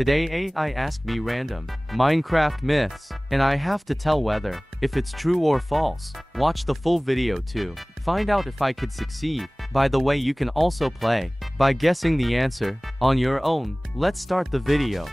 Today AI asked me random Minecraft myths, and I have to tell whether if it's true or false. Watch the full video too. Find out if I could succeed. By the way you can also play by guessing the answer on your own. Let's start the video.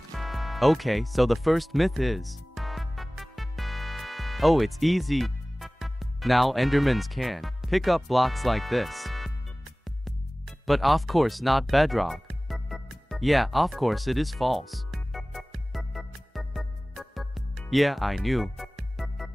Okay, so the first myth is Oh, it's easy. Now Endermans can pick up blocks like this. But of course not bedrock. Yeah, of course it is false. Yeah, I knew.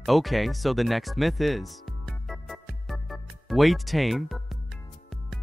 Okay, so the next myth is Wait tame?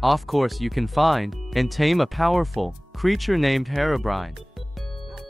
Of course you can find and tame a powerful creature named Herobrine.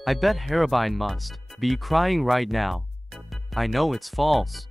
I bet Herobrine must be crying right now. I know it's false.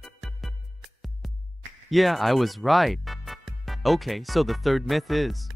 Yeah, I was right. Okay, so the third myth is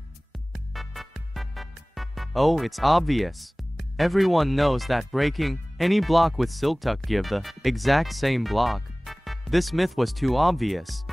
Oh, it's obvious. Everyone knows that breaking any block with silk Silktuck give the exact same block. This myth was too obvious.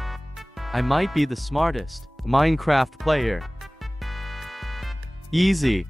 I might be the smartest Minecraft player. Easy.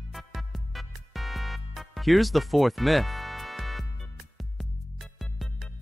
Here's the fourth myth.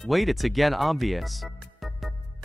Wait, it's again obvious.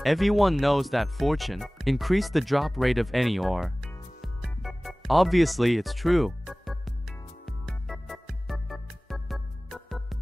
Everyone knows that fortune increase the drop rate of any ore. Obviously, it's true.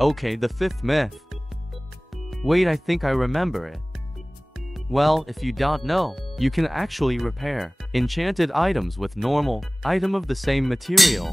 Okay, the fifth myth. Wait, I think I remember it. Well, if you don't know, you can actually repair enchanted items with normal item of the same material.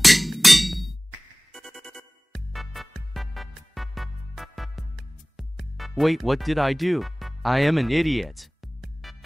Wait, what did I do? I am an idiot.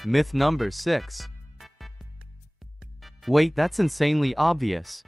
Myth number 6. Wait, that's insanely obvious.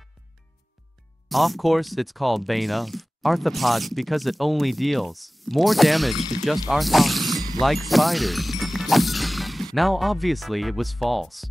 Of course, it's called Bane of arthropods because it only deals more damage to just arthropods, like spiders. Now obviously it was false.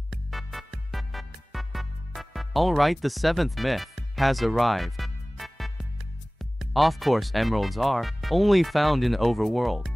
Alright the seventh myth has arrived. Of course emeralds are only found in overworld.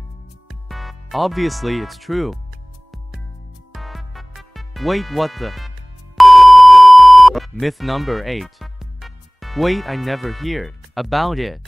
Obviously it's true. Wait what the Myth number 8. Wait I never heard about it.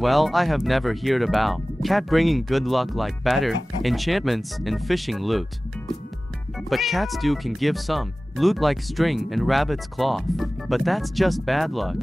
Well, I have never heard about cat bringing good luck like better enchantments and fishing loot. But cats do can give some loot like string and rabbit's cloth, but that's just bad luck.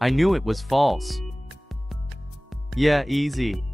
I knew it was false. Yeah, easy.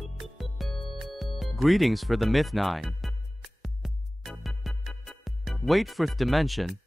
Greetings for the Myth 9. Wait fourth dimension.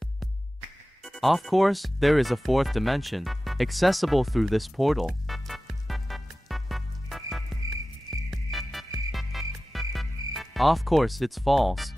Of course, there is a fourth dimension, accessible through this portal. Of course, it's false.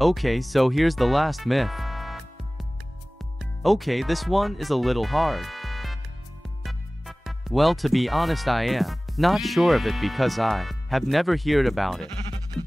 Okay, so here's the last myth. Okay, this one is a little hard. Well, to be honest I am not sure of it because I have never heard about it.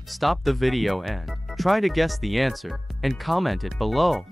Stop the video and try to guess the answer and comment it below.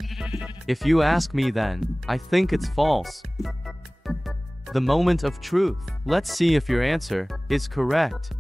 If you ask me then, I think it's false. The moment of truth. Let's see if your answer is correct.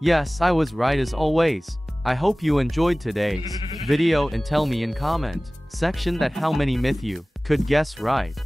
Yes, I was right as always. I hope you enjoyed today's video and tell me in comment section that how many myth you could guess right.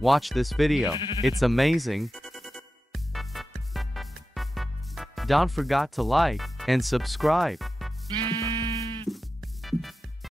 Watch this video, it's amazing. Don't forget to like and subscribe.